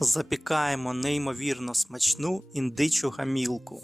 Запікаємо неймовірно смачну індичу гамілку.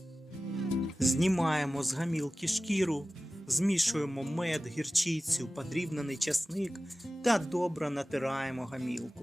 Знімаємо з гамілки шкіру, змішуємо мед, гірчицю, подрібнений часник та добре натираємо гамілку.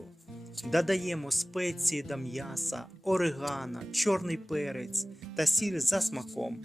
Додаємо спеції до м'яса, орегано, чорний перець та сіль за смаком.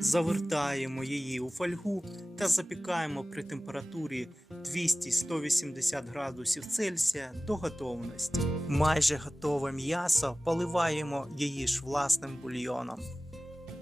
Завертаємо її у фольгу та запікаємо при температурі 200-180 градусів Цельсія до готовності. Майже готове м'ясо поливаємо її ж власним бульйоном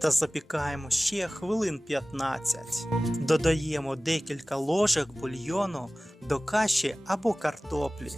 та запікаємо ще хвилин 15. Додаємо декілька ложок бульйону до каші або картоплі.